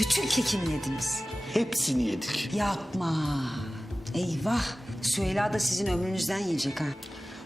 Bütün kekini yediniz. Hepsini yedik. Yapma. Eyvah. Süheyla da sizin ömrünüzden yiyecek ha.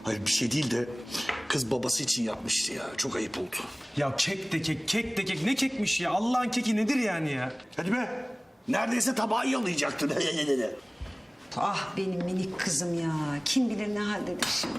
Hayır bir şey değil de kız babası için yapmıştı ya. Çok ayıp oldu. Ya kek de kek, kek de kek. Ne kekmiş ya? Allah'ın keki nedir yani ya? Hadi be. Neredeyse tabağı yalayacaktın. Ah benim minik kızım ya. Kim bilir ne haldedir şimdi.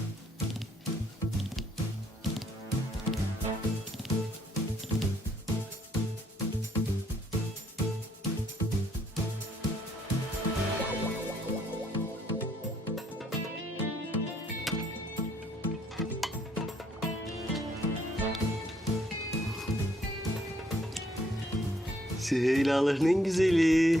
Süheyla'ların en güzeli.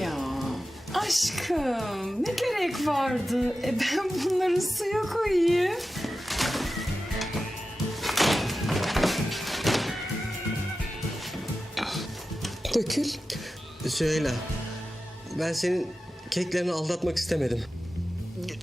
Ya aşkım ne gerek vardı? E ben bunları suya koyayım. Dökül. Süheyla, ben senin keklerini aldatmak istemedim.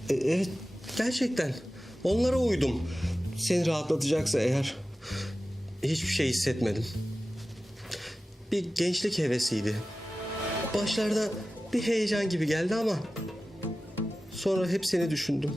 E, evet, gerçekten. Onlara uydum. Seni rahatlatacaksa eğer hiçbir şey hissetmedim. Bir gençlik hevesiydi. Başlarda bir heyecan gibi geldi ama sonra hep seni düşündüm.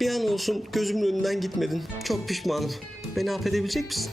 Bir an olsun gözümün önünden gitmedin. Çok pişmanım. Beni affedebilecek misin?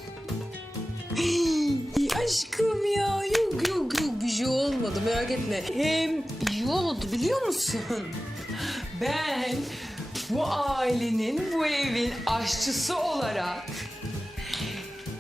İyi aşkım ya yok yok yok bir şey olmadı merak etme. Hem iyi oldu biliyor musun? Ben bu ailenin bu evin aşçısı olarak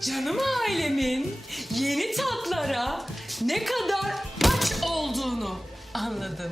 canım ailemin yeni tatlara ne kadar aç olduğunu anladım.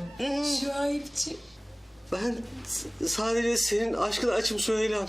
Şuayb'ciğim. Ben s- sadece senin aşkına açım Süheyla'm.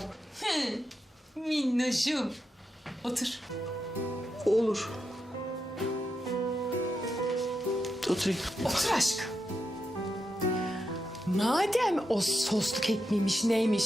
Minnoşum. Otur. Olur. Oturayım. Otur aşkım. Madem o soslu kek miymiş neymiş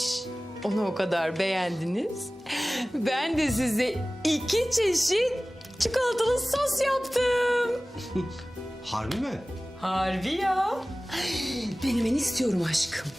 onu o kadar beğendiniz. Ben de size iki çeşit çikolatalı sos yaptım. Harbi mi? Harbi ya. Denemeni istiyorum aşkım.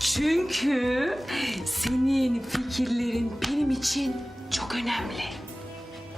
Çünkü senin fikirlerin benim için çok önemli.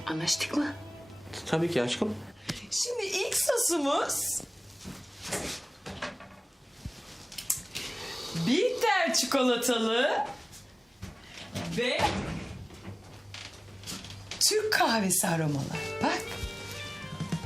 Anlaştık mı? Tabii ki aşkım. Şimdi ilk sosumuz bitter çikolatalı ve Türk kahvesi aromalı. Bak.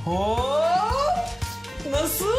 Hop! Nasıl?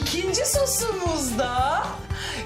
İkinci sosumuz da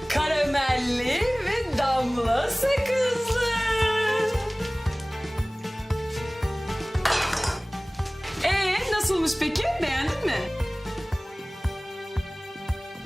karamelli ve damla sakızlı. Ee nasılmış peki? Beğendin mi?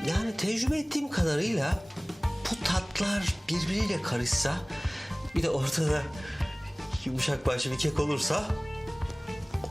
Yani tecrübe ettiğim kadarıyla bu tatlar birbiriyle karışsa bir de ortada yumuşak başlı bir kek olursa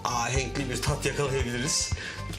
ahenkli bir tat yakalayabiliriz.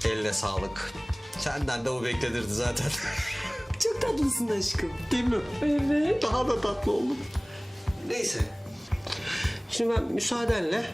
Eline sağlık. Senden de bu beklenirdi zaten. Çok tatlısın aşkım. Değil mi? Evet. Daha da tatlı oldum. Neyse. Şimdi ben müsaadenle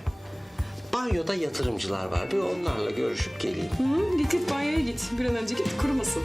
banyoda yatırımcılar var. Bir onlarla görüşüp geleyim. Hı, git git banyoya git. Bir an önce git kurumasın.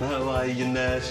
Merhaba, iyi günler.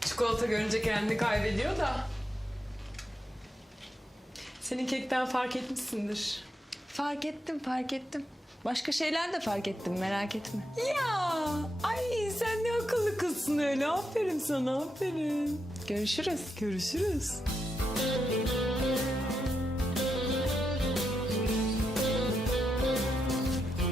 Çikolata görünce kendini kaybediyor da. Senin kekten fark etmişsindir. Fark ettim, fark ettim. Başka şeyler de fark ettim, merak etme. Ya, ay sen ne akıllı kızsın öyle. Aferin sana, aferin. Görüşürüz. Görüşürüz.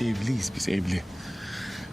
Evliyiz biz evli.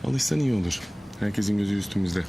Alışsan iyi olur. Herkesin gözü üstümüzde.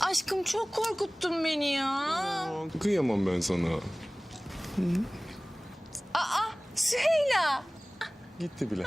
aşkım çok korkuttun beni ya. Aa, Kıyamam ben sana. Aa Süheyla. Gitti bile.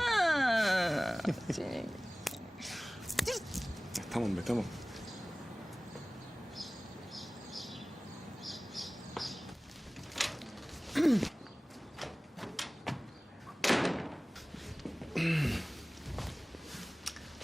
tamam be tamam.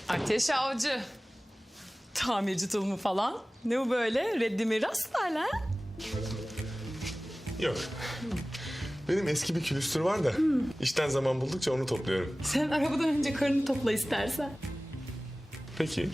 Ateş avcı. Tamirci tulumu falan. Ne bu böyle? Reddi miras hala? Yok. Benim eski bir külüstür var da işten zaman buldukça onu topluyorum. Sen arabadan önce karını topla istersen. Peki.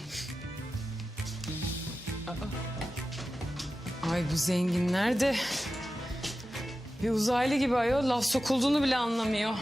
Ay bu zenginler de bir uzaylı gibi ayol laf sokulduğunu bile anlamıyor.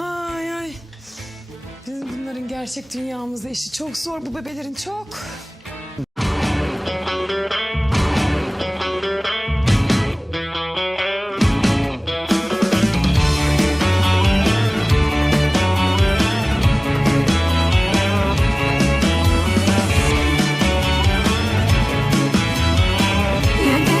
Ay ay. Bizim bunların gerçek dünyamızda işi çok zor bu bebelerin çok.